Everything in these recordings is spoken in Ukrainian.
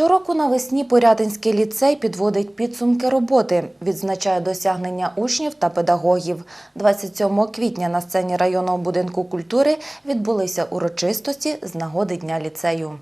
Щороку навесні Порятинський ліцей підводить підсумки роботи, відзначає досягнення учнів та педагогів. 27 квітня на сцені районного будинку культури відбулися урочистості з нагоди Дня ліцею.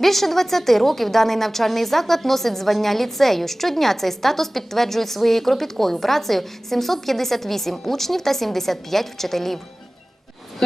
Більше 20 років даний навчальний заклад носить звання ліцею. Щодня цей статус підтверджують своєю кропіткою працею 758 учнів та 75 вчителів.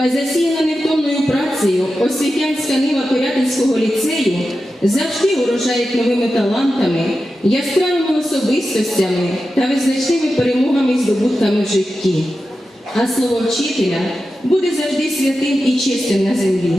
Хай засіяна невтомною працею освітянська нива Порятинського ліцею завжди урожають новими талантами, яскравими особистостями та визначними перемогами і здобутками в житті. А слово вчителя буде завжди святим і чистим на землі.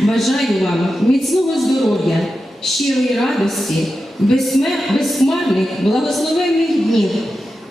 Бажаю вам міцного здоров'я, щирої радості, безхмарних, благословенних днів,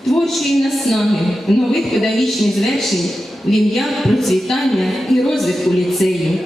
творчої наснаги, нових педагогічних звершень в ім'я процвітання і розвитку ліцею.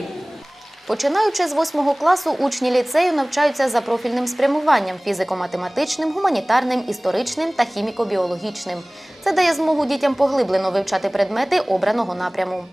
Починаючи з 8 класу, учні ліцею навчаються за профільним спрямуванням фізико-математичним, гуманітарним, історичним та хіміко-біологічним. Це дає змогу дітям поглиблено вивчати предмети обраного напряму.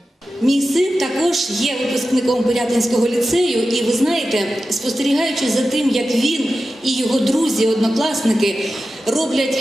Мій син також є випускником Порятинського ліцею, і ви знаєте, спостерігаючи за тим, як він і його друзі, однокласники роблять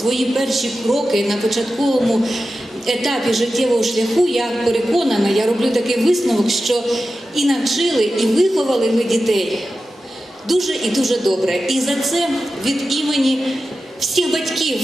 свої перші кроки на початковому етапі життєвого шляху, я переконана, я роблю такий висновок, що і навчили, і виховали ми дітей дуже і дуже добре. І за це від імені всіх батьків,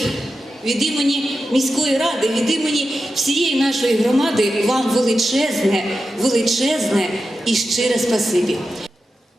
від імені міської ради, від імені всієї нашої громади вам величезне, величезне і щире спасибі.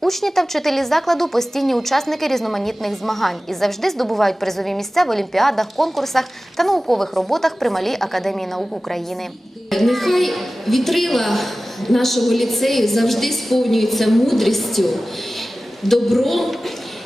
Учні та вчителі закладу постійні учасники різноманітних змагань і завжди здобувають призові місця в олімпіадах, конкурсах та наукових роботах при Малій академії наук України. Нехай вітрила нашого ліцею завжди сповнюються мудрістю, добром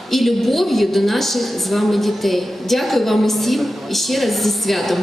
і любов'ю до наших з вами дітей. Дякую вам усім і ще раз зі святом.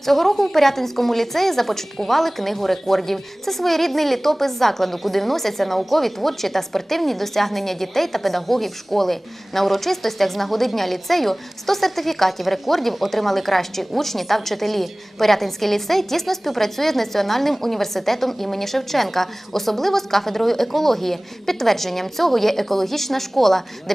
Цього року у Пирятинському ліцеї започаткували книгу рекордів. Це своєрідний літопис закладу, куди вносяться наукові, творчі та спортивні досягнення дітей та педагогів школи. На урочистостях з нагоди дня ліцею 100 сертифікатів рекордів отримали кращі учні та вчителі. Пирятинський ліцей тісно співпрацює з Національним університетом імені Шевченка, особливо з кафедрою екології. Підтвердженням цього є екологічна школа, де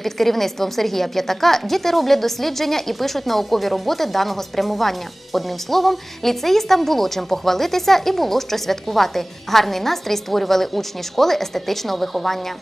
під керівництвом Сергія П'ятака діти роблять дослідження і пишуть наукові роботи даного спрямування. Одним словом, ліцеїстам було чим похвалитися і було що святкувати. Гарний настрій створювали учні школи естетичного виховання.